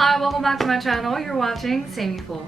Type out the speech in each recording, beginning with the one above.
Hi, welcome back to my channel. You're watching Samiful.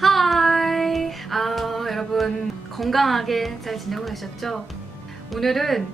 Hi! 아, 여러분 건강하게 잘 지내고 계셨죠? 오늘은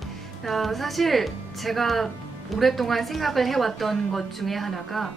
아, 사실 제가 오랫동안 생각을 해왔던 것 중에 하나가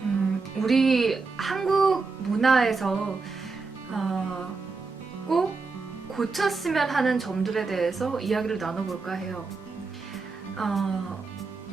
음, 우리 한국 문화에서 어, 꼭 고쳤으면 하는 점들에 대해서 이야기를 나눠볼까 해요. 어,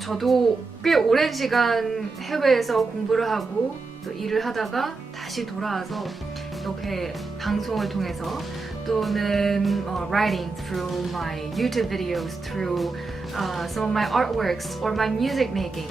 저도 꽤 오랜 시간 해외에서 공부를 하고 또 일을 하다가 다시 돌아와서 이렇게 방송을 통해서 또는 어, writing through my YouTube videos, through uh, some of my artworks or my music making.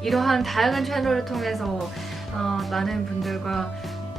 이러한 다양한 채널을 통해서 어, 많은 분들과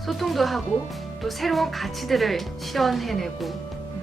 소통도 하고 또 새로운 가치들을 실현해내고 음,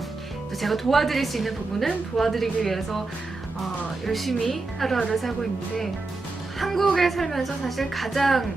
또 제가 도와드릴 수 있는 부분은 도와드리기 위해서 어, 열심히 하루하루 살고 있는데 한국에 살면서 사실 가장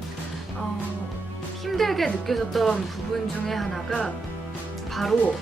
어, 힘들게 느껴졌던 부분 중에 하나가 바로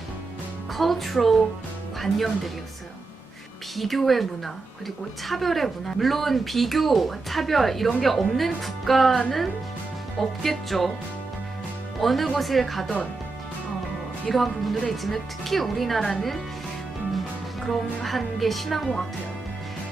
cultural 관념들이었어요. 비교의 문화 그리고 차별의 문화 물론 비교, 차별 이런 게 없는 국가는 없겠죠. 어느 곳을 가던 어, 이러한 부분들은 있지만 특히 우리나라는 음, 그런 게 심한 것 같아요.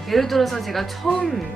예를 들어서 제가 처음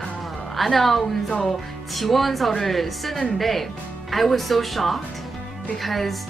아, 아나운서 지원서를 쓰는데 I was so shocked because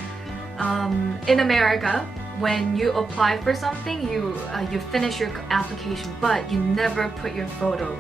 um, in America when you apply for something you uh, you finish your application but you never put your photo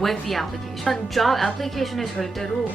with the application. job application에 절대로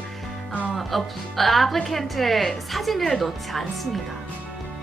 어, applicant의 사진을 넣지 않습니다.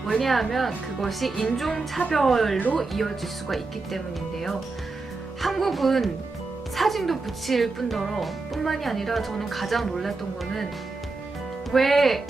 왜냐하면 그것이 인종차별로 이어질 수가 있기 때문인데요. 한국은 사진도 붙일 뿐더러 뿐만이 아니라 저는 가장 놀랐던 거는 왜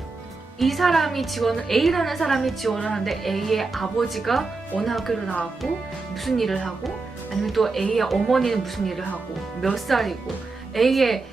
이 사람이 지원을 A라는 사람이 지원을 하는데 A의 아버지가 어느 학교를 나왔고 무슨 일을 하고 아니면 또 A의 어머니는 무슨 일을 하고 몇 살이고 A의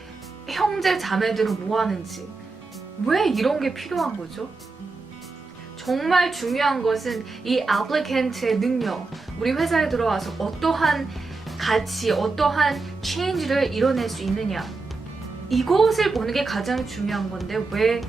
형제 자매들은 뭐 하는지 왜 이런 게 필요한 거죠? 정말 중요한 것은 이 applicant의 능력 우리 회사에 들어와서 어떠한 가치, 어떠한 change를 이뤄낼 수 있느냐. 이것을 보는 게 가장 중요한 건데 왜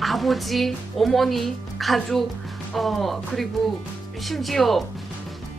아버지, 어머니, 가족, 어, 그리고 심지어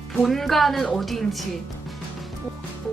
본가는 어디인지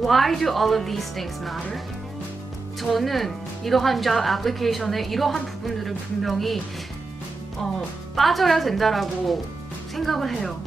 Why do all of these things matter? 저는 이러한 job application에 이러한 부분들을 분명히 어, 빠져야 된다라고 생각을 해요.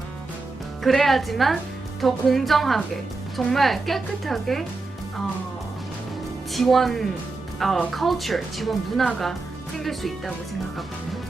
그래야지만 더 공정하게 정말 깨끗하게 어, 지원 어, culture, 지원 문화가 생길 수 있다고 생각하거든요.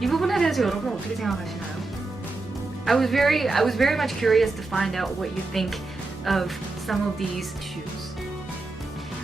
이 부분에 대해서 여러분 어떻게 생각하시나요? I was very I was very much curious to find out what you think of some of these issues.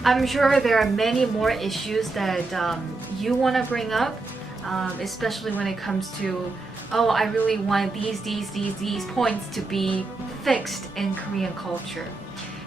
I'm sure there are many more issues that um, you want to bring up, Um, especially when it comes to, oh, I really want these, these, these, these points to be fixed in Korean culture.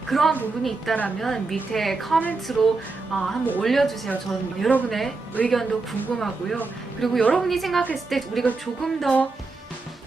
그러한 부분이 있다라면 밑에 커멘트로 어, 한번 올려주세요. 저는 여러분의 의견도 궁금하고요. 그리고 여러분이 생각했을 때 우리가 조금 더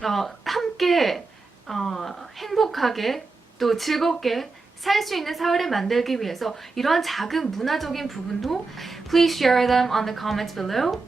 어, 함께 어, 행복하게 또 즐겁게 살 수 있는 사회를 만들기 위해서 이러한 작은 문화적인 부분도 please share them on the comments below.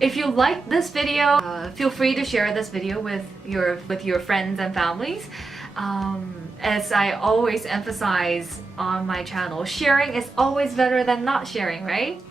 If you like this video, uh, feel free to share this video with your with your friends and families. Um, as I always emphasize on my channel, sharing is always better than not sharing, right?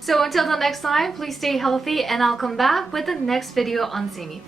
So until the next time, please stay healthy and I'll come back with the next video on Semi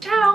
Ciao!